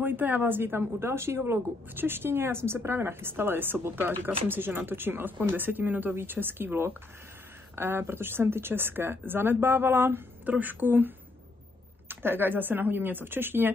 Ahojte, já vás vítám u dalšího vlogu v češtině. Já jsem se právě nachystala, je sobota a říkala jsem si, že natočím alespoň desetiminutový český vlog, eh, protože jsem ty české zanedbávala trošku. Tak ať zase nahodím něco v češtině.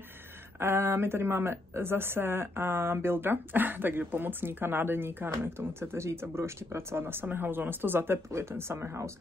Eh, my tady máme zase uh, buildera, takže pomocníka, nádeníka, nevím, jak tomu chcete říct, a budu ještě pracovat na Summer House. Ono to zatepluje, ten Summer House.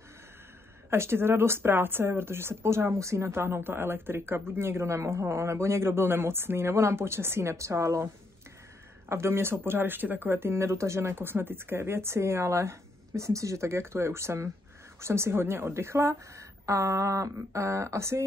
A ještě teda dost práce, protože se pořád musí natáhnout ta elektrika. Buď někdo nemohl, nebo někdo byl nemocný, nebo nám počasí nepřálo. A v domě jsou pořád ještě takové ty nedotažené kosmetické věci, ale myslím si, že tak, jak to je, už jsem, už jsem si hodně oddychla. A, a asi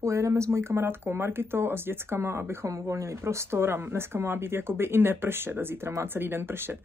pojedeme s mojí kamarádkou Margitou a s dětskama, abychom uvolnili prostor a dneska má být jakoby i nepršet a zítra má celý den pršet.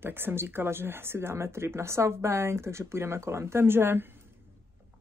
Tak jsem říkala, že si dáme trip na South Bank, takže půjdeme kolem Temže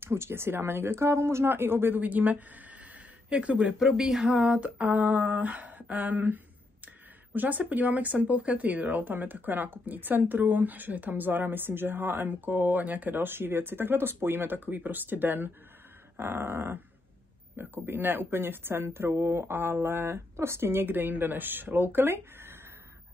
Určitě si dáme někde kávu, možná i oběd, uvidíme, jak to bude probíhat a um, možná se podíváme k St. Paul Cathedral, tam je takové nákupní centrum, že je tam Zara, myslím, že HM a nějaké další věci. Takhle to spojíme, takový prostě den, uh, jakoby ne úplně v centru, ale prostě někde jinde než locally.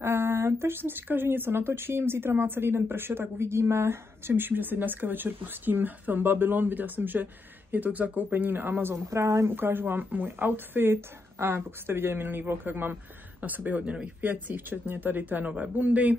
Uh, takže jsem si říkala, že něco natočím, zítra má celý den prše, tak uvidíme. Přemýšlím, že si dneska večer pustím film Babylon, viděla jsem, že je to k zakoupení na Amazon Prime, ukážu vám můj outfit a pokud jste viděli minulý vlog, tak mám na sobě hodně nových věcí, včetně tady té nové bundy.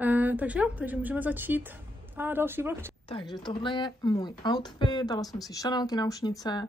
Uh, takže jo, takže můžeme začít a další vlog. Takže tohle je můj outfit, dala jsem si šanelky na ušnice,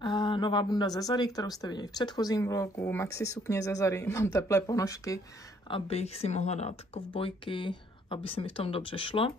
a nová bunda ze Zary, kterou jste viděli v předchozím vlogu, maxi sukně ze Zary, mám teplé ponožky, abych si mohla dát kovbojky, aby se mi v tom dobře šlo.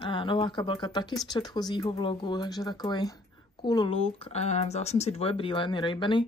A nová kabelka taky z předchozího vlogu, takže takový cool look. A vzala jsem si dvoje brýle, jedny Raybeny,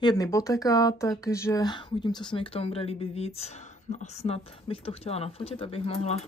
jedny Boteka, takže uvidím, co se mi k tomu bude líbit víc. No a snad bych to chtěla nafotit, abych mohla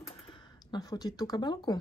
nafotit tu kabelku.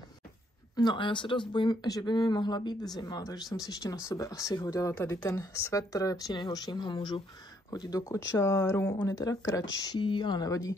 No a já se dost bojím, že by mi mohla být zima, takže jsem si ještě na sebe asi hodila tady ten svetr, při nejhorším ho můžu hodit do kočáru, on je teda kratší, ale nevadí.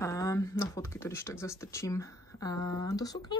A na fotky to když tak zastrčím a do sukně.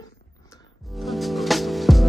Ano,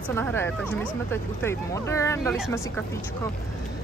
něco nahraje, takže my jsme teď u Tate Modern, dali jsme si kafíčko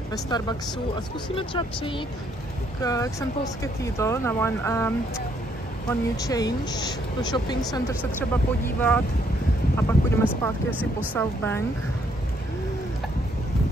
ve Starbucksu a zkusíme třeba přijít k, k St. Paul's Cathedral na One, um, one New Change, do shopping center se třeba podívat a pak půjdeme zpátky asi po South Bank.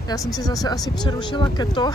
Já jsem si zase asi přerušila keto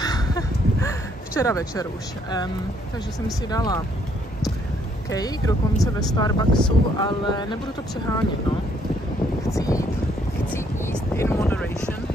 včera večer už, um, takže jsem si dala cake dokonce ve Starbucksu, ale nebudu to přehánět, no chci jít, chci jíst in moderation,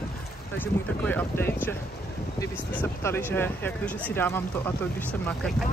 takže můj takový update, že ptali, že jak to, že si dávám to a to, když jsem na keto.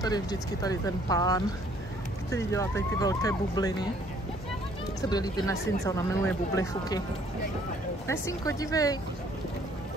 Tady vždycky tady ten pán, který dělá tady ty velké bubliny. Se bude líbit Nesince, ona miluje bubly fuky. Nesinko, dívej.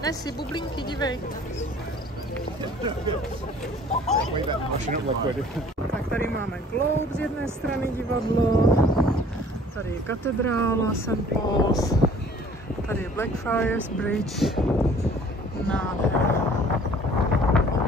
Nesi, bublinky, dívej. Tak tady máme Globe z jedné strany divadlo, tady je katedrála St. Paul's, tady je Blackfriars Bridge, nádhera.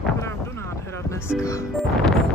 Opravdu nádhera dneska.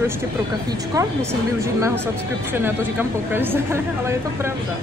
Jdu ještě pro kafíčko, musím využít mého subscription, já to říkám pokaždé, ale je to pravda.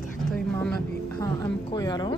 Tak tady máme H&M Jaro.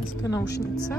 Hezké naušnice.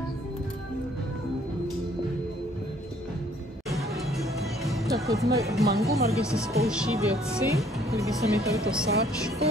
Teď v Mangu, Margy si zkouší věci. Líbí se mi tady to sáčko,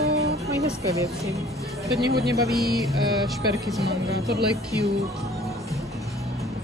mají hezké věci. Teď mě hodně baví uh, šperky z manga, tohle je cute.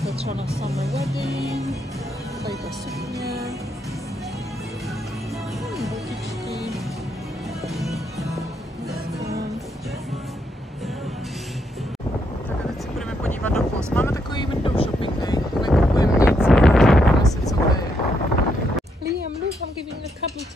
To třeba na Summer Wedding. Tady ta sukně.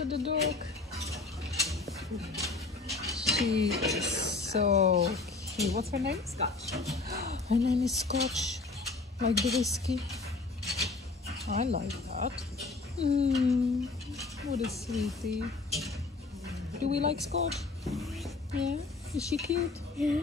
To the dog. She is so cute. What's her name? Scotch. Her name is Scotch, like the whiskey. I like that. Mm, what a sweetie. Do we like Scotch? Yeah. Is she cute? Yeah.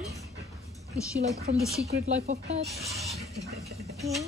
Is she like from the Secret Life of Pets? Yeah.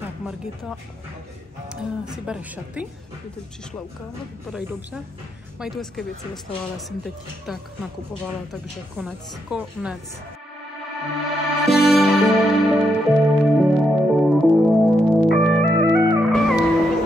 Tak Margita uh, si bere šaty, že teď přišla ukázat, vypadají dobře. Mají tu hezké věci stole, ale jsem teď tak nakupovala, takže konec, konec.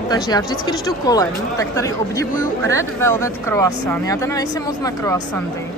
Takže já vždycky, když jdu kolem, tak tady obdivuju Red Velvet Croissant. Já teda nejsem moc na croissanty,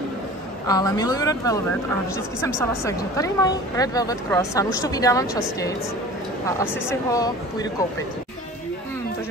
ale miluju Red Velvet a vždycky jsem psala se, že tady mají Red Velvet Croissant. Už to vydávám častěji a asi si ho půjdu koupit.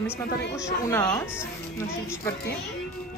Hmm, my jsme tady už u nás, v naší čtvrti.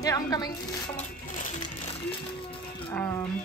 Yeah, I'm coming. Come on. Um,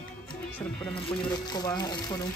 se budeme podívat do takového obchodu,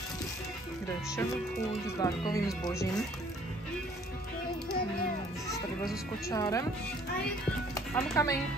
kde je všechno chuť s dárkovým zbožím. Hmm, zase tady vezu s kočárem. I'm coming.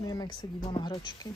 Vím, jak se dívá na hračky.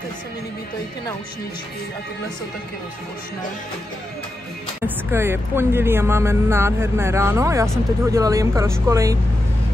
Teď se mi líbí tady ty naušničky a tyhle jsou taky rozkošné. Dneska je pondělí a máme nádherné ráno. Já jsem teď hodila Liemka do školy,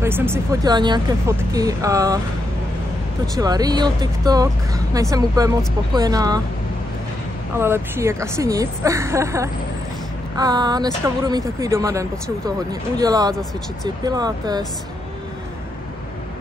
tak jsem si fotila nějaké fotky a točila reel, TikTok. Nejsem úplně moc spokojená, ale lepší jak asi nic. a dneska budu mít takový doma den, potřebuji to hodně udělat, zacvičit si pilates.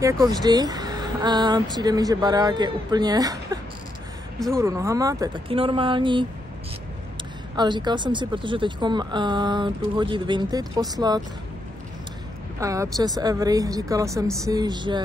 Jako vždy, přijde mi, že barák je úplně vzhůru nohama, to je taky normální. Ale říkala jsem si, protože teď uh, jdu hodit Vinted poslat uh, přes Every, říkala jsem si, že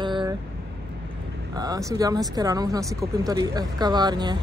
uh, si udělám hezké ráno, možná si koupím tady v kavárně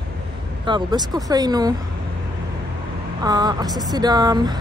kávu bez kofeinu. A asi si dám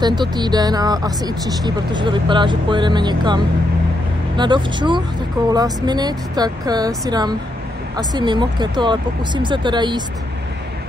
tento týden a asi i příští, protože to vypadá, že pojedeme někam na dovču, takovou last minute, tak si dám asi mimo keto, ale pokusím se teda jíst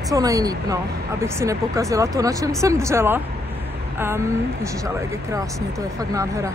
co nejlíp, no, abych si nepokazila to, na čem jsem dřela. Um, ježiš, ale jak je krásně, to je fakt nádhera.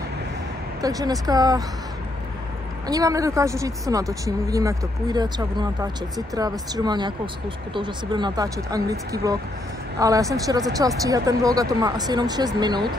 Takže dneska ani vám nedokážu říct, co natočím. Uvidíme, jak to půjde. Třeba budu natáčet zítra, ve středu mám nějakou zkusku, to už asi budu natáčet anglický vlog. Ale já jsem včera začala stříhat ten vlog a to má asi jenom 6 minut.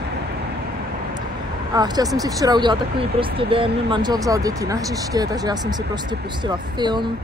A chtěla jsem si včera udělat takový prostě den, manžel vzal děti na hřiště, takže já jsem si prostě pustila film.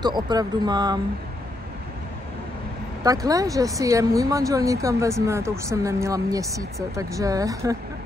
To opravdu mám takhle, že si je můj manžel někam vezme, to už jsem neměla měsíce, takže,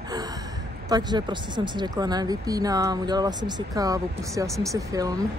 takže prostě jsem si řekla, ne, vypínám, udělala jsem si kávu, pustila jsem si film.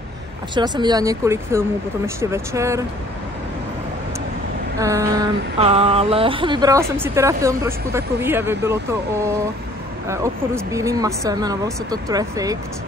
A včera jsem viděla několik filmů, potom ještě večer. Um, ale vybrala jsem si teda film trošku takový heavy, bylo to o e, obchodu s bílým masem, jmenovalo se to Trafficked.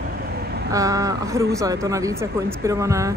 Uh, a hrůza je to navíc jako inspirované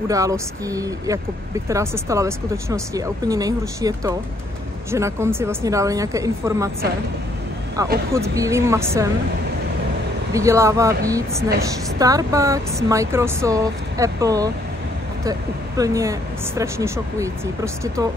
událostí, jako by, která se stala ve skutečnosti. A úplně nejhorší je to, že na konci vlastně dávali nějaké informace a obchod s bílým masem vydělává víc než Starbucks, Microsoft, Apple. A to je úplně strašně šokující. Prostě to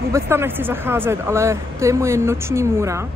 vůbec tam nechci zacházet, ale to je moje noční můra.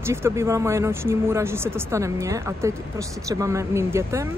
Dřív to bývala moje noční můra, že se to stane mně a teď prostě třeba mým dětem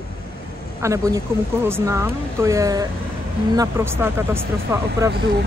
anebo někomu, koho znám. To je naprostá katastrofa, opravdu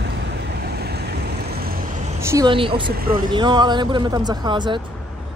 šílený osud pro lidi. No, ale nebudeme tam zacházet.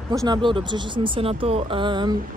Možná bylo dobře, že jsem se na to,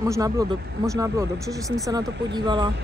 možná, bylo do, možná bylo dobře, že jsem se na to podívala,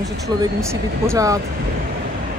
že člověk musí být pořád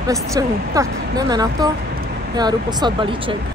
ve střehu. Tak, jdeme na to. Já jdu poslat balíček.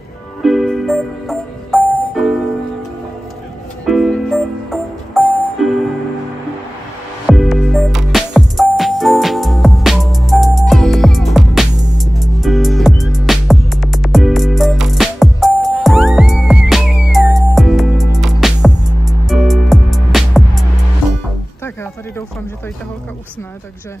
Takže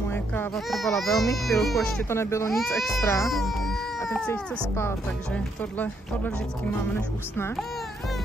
moje káva trvala velmi chvilku, ještě to nebylo nic extra. A teď se jí chce spát, takže tohle, tohle vždycky máme, než usne.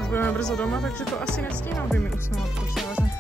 Už budeme brzo doma, takže to asi nestíhnou, by mi usnula košáře.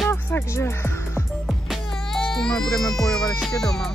No, takže s tímhle budeme bojovat ještě doma.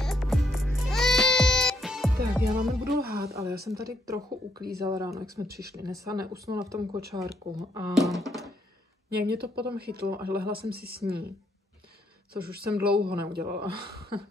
Tak, já vám nebudu lhát, ale já jsem tady trochu uklízela ráno, jak jsme přišli. Nesa neusnula v tom kočárku a nějak mě to potom chytlo a lehla jsem si s ní, což už jsem dlouho neudělala.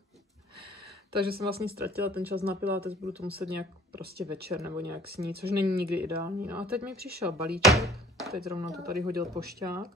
Takže jsem vlastně ztratila ten čas na pilates, budu to muset nějak prostě večer nebo nějak snít, což není nikdy ideální. No a teď mi přišel balíček, teď zrovna to tady hodil pošťák,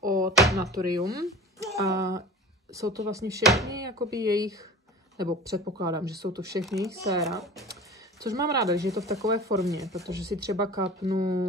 od Naturium a jsou to vlastně všechny jakoby jejich, nebo předpokládám, že jsou to všechny jejich séra, což mám ráda, že je to v takové formě, protože si třeba kapnu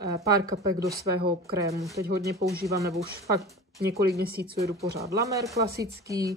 eh, pár kapek do svého krému. Teď hodně používám, nebo už fakt několik měsíců jedu pořád lamer klasický,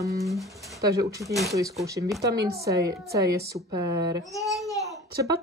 um, takže určitě něco vyzkouším. Vitamin C, C je super. Třeba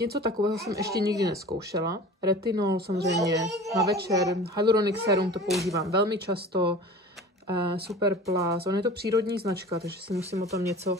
něco takového jsem ještě nikdy neskoušela. Retinol samozřejmě na večer, hyaluronic serum to používám velmi často, super plus, on je to přírodní značka, takže si musím o tom něco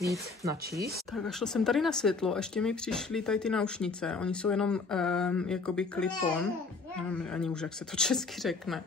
víc načíst. Tak a šla jsem tady na světlo, ještě mi přišly tady ty naušnice, oni jsou jenom um, jakoby klipon, nevím ani už jak se to česky řekne,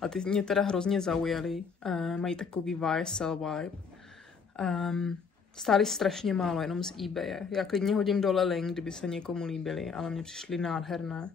a ty mě teda hrozně zaujaly, uh, mají takový YSL vibe. Um, stály strašně málo, jenom z eBay. Já klidně hodím dole link, kdyby se někomu líbily, ale mě přišly nádherné.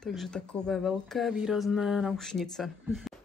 Takže takové velké, výrazné naušnice.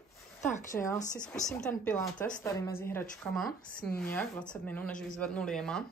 Takže já si zkusím ten pilates tady mezi hračkama s ní nějak 20 minut, než vyzvednu Liema.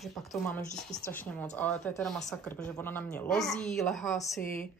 Že pak to máme vždycky strašně moc, ale to je teda masakr, protože ona na mě lozí, lehá si.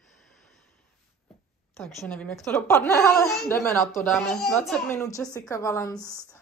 Takže nevím, jak to dopadne, ale jdeme na to, dáme 20 minut Jessica Valence.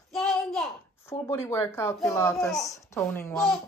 Full body workout pilates toning one.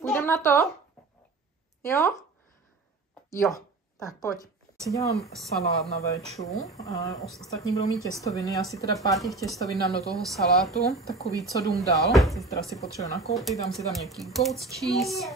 Půjdeme na to? Jo? Jo, tak pojď si dělám salát na véču, a ostatní budou mít těstoviny. Já si teda pár těch těstovin dám do toho salátu, takový, co dům dal. Ty teda si potřebuji nakoupit, dám si tam nějaký goat cheese,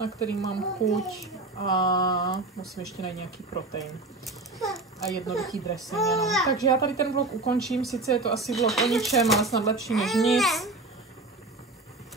na který mám chuť a musím ještě najít nějaký protein a jednoduchý dressing jenom. Takže já tady ten vlog ukončím, sice je to asi vlog o ničem, ale snad lepší než nic.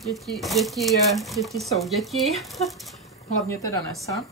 Děti, děti, je, děti jsou děti, hlavně teda Nesa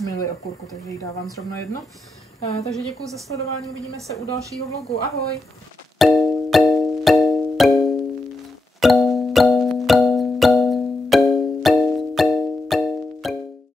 miluje okurku, takže jí dávám zrovna jedno. Eh, takže děkuji za sledování, uvidíme se u dalšího vlogu. Ahoj!